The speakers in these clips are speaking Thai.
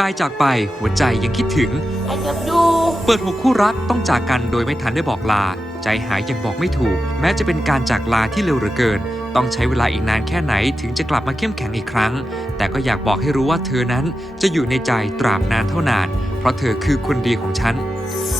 กายจากไปหัวใจยังคิดถึงไอ้กับดูเปิดหัวคู่รักต้องจากกันโดยไม่ทันได้บอกลา ใจหายยังบอกไม่ถูก แม้จะเป็นการจากลาที่เร็วเหลือเกิน ต้องใช้เวลาอีกนานแค่ไหนถึงจะกลับมาเข้มแข็งอีกครั้ง แต่ก็อยากบอกให้รู้ว่าเธอนั้นจะอยู่ในใจตราบนานเท่านาน เพราะเธอคือคนดีของฉัน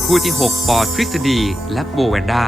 คู่ที่ 6 ปอทฤษฎีและโบแวนด้า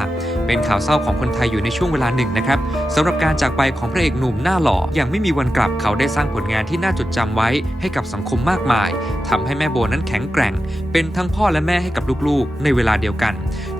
เป็นข่าวเศร้าของคนไทยอยู่ในช่วงเวลาหนึ่งนะครับสำหรับการจากไปของพระเอกหนุ่มหน้าหล่ออย่างไม่มีวันกลับเขาได้สร้างผลงานที่น่าจดจำไว้ให้กับสังคมมากมายทำให้แม่โบนั้นแข็งแกร่ง เป็นทั้งพ่อและแม่ให้กับลูกๆ ในเวลาเดียวกัน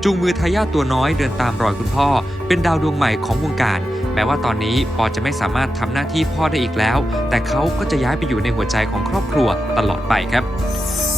จูงมือทายาทตัวน้อยเดินตามรอยคุณพ่อ เป็นดาวดวงใหม่ของวงการแม้ว่าตอนนี้ปอจะไม่สามารถทำหน้าที่พ่อได้อีกแล้ว แต่เขาก็จะย้ายไปอยู่ในหัวใจของครอบครัวตลอดไปครับ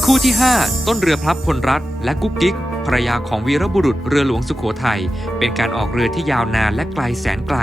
คู่ที่ 5 ต้นเรือพลับพลรัตและกุ๊กกิ๊ก ภรรยาของวีรบุรุษเรือหลวงสุโขทัยเป็นการออกเรือที่ยาวนานและไกลแสนไกล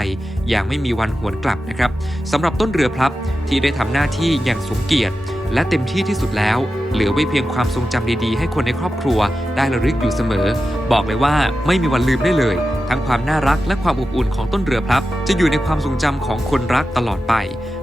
อย่างไม่มีวันหวนกลับนะครับสำหรับต้นเรือพลับที่ได้ทำหน้าที่อย่างสมเกียรติ และเต็มที่ที่สุดแล้ว เหลือไว้เพียงความทรงจำดีๆ ให้คนในครอบครัวได้ระลึกอยู่เสมอ บอกเลยว่าไม่มีวันลืมได้เลย ทั้งความน่ารักและความอบอุ่นของต้นเรือพลับ จะอยู่ในความทรงจำของคนรักตลอดไป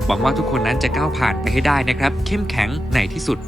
หวังว่าทุกคนนั้นจะก้าวผ่านไปให้ได้นะครับ เข้มแข็งในที่สุด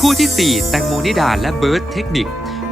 คู่ที่ 4 แตงโมนิดาและเบิร์ดเทคนิค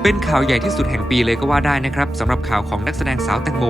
เป็นข่าวใหญ่ที่สุดแห่งปีเลยก็ว่าได้นะครับสำหรับข่าวของนักแสดงสาวแตงโม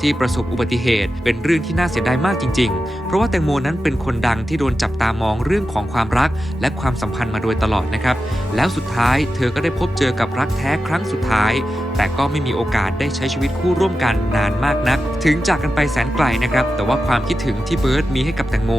ที่ประสบอุบัติเหตุ เป็นเรื่องที่น่าเสียดายมากจริง ๆ เพราะว่าแตงโมนั้นเป็นคนดังที่โดนจับตามองเรื่องของความรัก และความสัมพันธ์มาโดยตลอดนะครับ แล้วสุดท้ายเธอก็ได้พบเจอกับรักแท้ครั้งสุดท้าย แต่ก็ไม่มีโอกาสได้ใช้ชีวิตคู่ร่วมกันนานมากนัก ถึงจากกันไปแสนไกลนะครับแต่ว่าความคิดถึงที่เบิร์ดมีให้กับแตงโม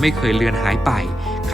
ไม่เคยเลือนหายไป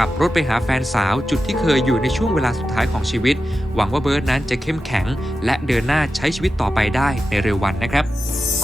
ขับรถไปหาแฟนสาวจุดที่เคยอยู่ในช่วงเวลาสุดท้ายของชีวิต หวังว่าเบิร์ดนั้นจะเข้มแข็ง และเดินหน้าใช้ชีวิตต่อไปได้ในเร็ววันนะครับ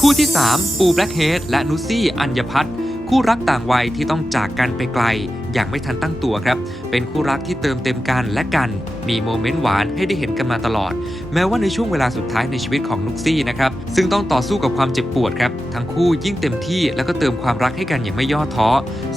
คู่ที่ 3 ปูแบล็กเฮดและนุซี่ อัญญพัฒน์ คู่รักต่างวัยที่ต้องจากกันไปไกล อย่างไม่ทันตั้งตัวครับ เป็นคู่รักที่เติมเต็มกันและกัน มีโมเมนต์หวานให้ได้เห็นกันมาตลอด แม้ว่าในช่วงเวลาสุดท้ายในชีวิตของนุกซี่นะครับ ซึ่งต้องต่อสู้กับความเจ็บปวดครับ ทั้งคู่ยิ่งเต็มที่แล้วก็เติมความรักให้กันอย่างไม่ย่อท้อ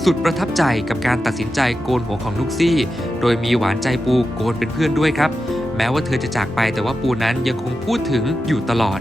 สุดประทับใจกับการตัดสินใจโกนหัวของนุกซี่ โดยมีหวานใจปูโกนเป็นเพื่อนด้วยครับ แม้ว่าเธอจะจากไปแต่ว่าปูนั้นยังคงพูดถึงอยู่ตลอด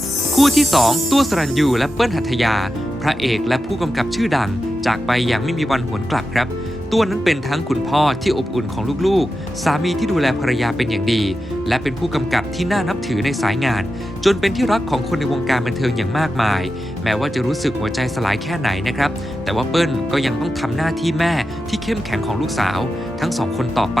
คู่ที่ 2 ตัวสรัญยูและเปิ้ลหัตถยา พระเอกและผู้กำกับชื่อดัง จากไปอย่างไม่มีวันหวนกลับครับ ตัวนั้นเป็นทั้งคุณพ่อที่อบอุ่นของลูกๆ สามีที่ดูแลภรรยาเป็นอย่างดี และเป็นผู้กำกับที่น่านับถือในสายงาน จนเป็นที่รักของคนในวงการบันเทิงอย่างมากมาย แม้ว่าจะรู้สึกหัวใจสลายแค่ไหนนะครับ แต่ว่าเปิ้ลก็ยังต้องทำหน้าที่แม่ที่เข้มแข็งของลูกสาว ทั้งสองคนต่อไป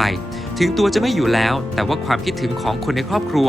ถึงตัวจะไม่อยู่แล้ว แต่ว่าความคิดถึงของคนในครอบครัว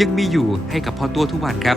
ยังมีอยู่ให้กับพ่อตัวทุกวันครับ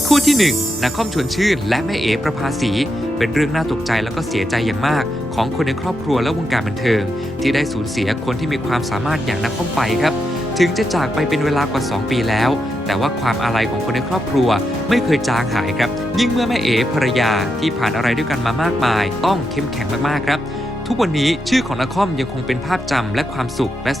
คู่ที่ 1นักคอมชวนชื่น และแม่เอ๋ประภาสี เป็นเรื่องน่าตกใจแล้วก็เสียใจอย่างมาก ของคนในครอบครัวและวงการบันเทิง ที่ได้สูญเสียคนที่มีความสามารถอย่างนักคอมไปครับ ถึงจะจากไปเป็นเวลากว่า 2 ปีแล้ว แต่ว่าความอาลัยของคนในครอบครัว ไม่เคยจางหายครับ ยิ่งเมื่อแม่เอ๋ภรรยาที่ผ่านอะไรด้วยกันมามากมาย ต้องเข้มแข็งมากๆครับทุกวันนี้ชื่อของนักคอมยังคงเป็นภาพจำและความสุขและเ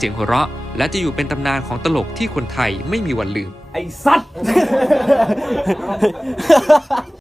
สียงหัวเราะ และจะอยู่เป็นตำนานของตลกที่คนไทยไม่มีวันลืม ไอ้สัตว์